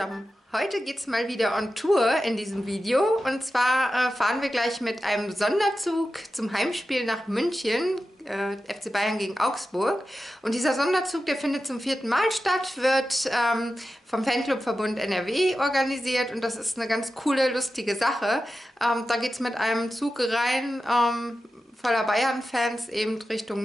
zusammen. Heute geht es mal wieder on Tour in diesem Video. Und zwar äh, fahren wir gleich mit einem Sonderzug zum Heimspiel nach München, äh, FC Bayern gegen Augsburg. Und dieser Sonderzug, der findet zum vierten Mal statt, wird ähm, vom Fanclubverbund NRW organisiert. Und das ist eine ganz coole, lustige Sache. Ähm, da geht es mit einem Zug rein, ähm, voller Bayern-Fans eben Richtung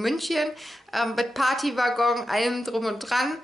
München, ähm, mit Partywaggon, allem drum und dran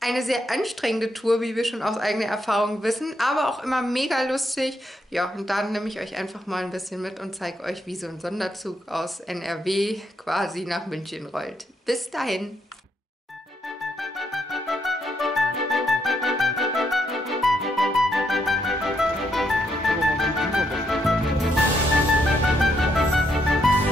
eine sehr anstrengende Tour, wie wir schon aus eigener Erfahrung wissen, aber auch immer mega lustig. Ja, und dann nehme ich euch einfach mal ein bisschen mit und zeige euch, wie so ein Sonderzug aus NRW quasi nach München rollt. Bis dahin!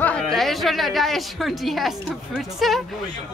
Da ist, schon, da ist schon die erste Pfütze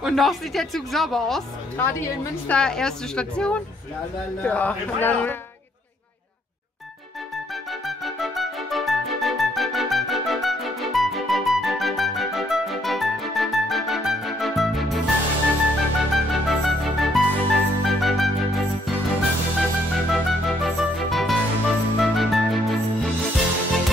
und noch sieht der Zug sauber aus. Gerade hier in Münster, erste Station. Ja,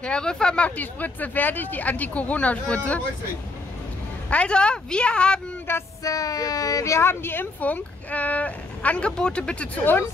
Herr Rüffer macht die Spritze fertig, die Anti-Corona-Spritze. Also, wir haben das, äh, wir haben die Impfung. Äh, Angebote bitte zu uns.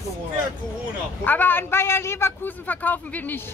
Aber an Bayer Leverkusen verkaufen wir nicht.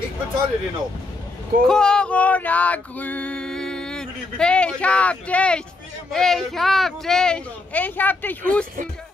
Ich bezahle den auch. Corona grün. Ich hab dich. Ich hab dich. Ich hab dich husten. gehört.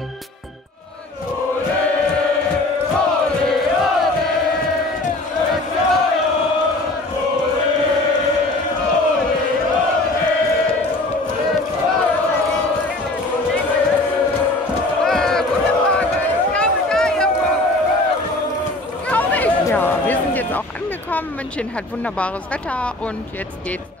Ja, wir sind jetzt auch angekommen. München hat wunderbares Wetter und jetzt geht's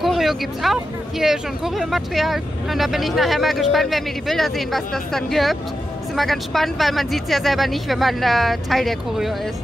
Choreo gibt es auch. Hier schon Choreomaterial. Und da bin ich nachher mal gespannt, wenn wir die Bilder sehen, was das dann gibt. Ist immer ganz spannend, weil man sieht es ja selber nicht, wenn man äh, Teil der Choreo ist.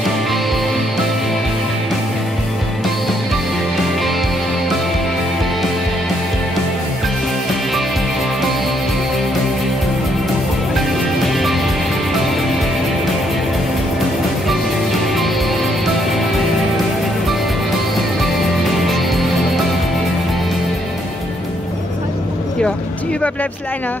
Überbleibsel einer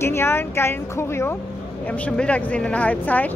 genialen, geilen Choreo. Wir haben schon Bilder gesehen in der Halbzeit.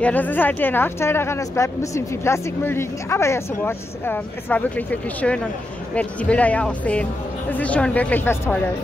Ja, das ist halt der Nachteil daran, es bleibt ein bisschen viel Plastikmüll liegen, aber ja, so what. Ähm, es war wirklich, wirklich schön und werdet die Bilder ja auch sehen. Es ist schon wirklich was Tolles.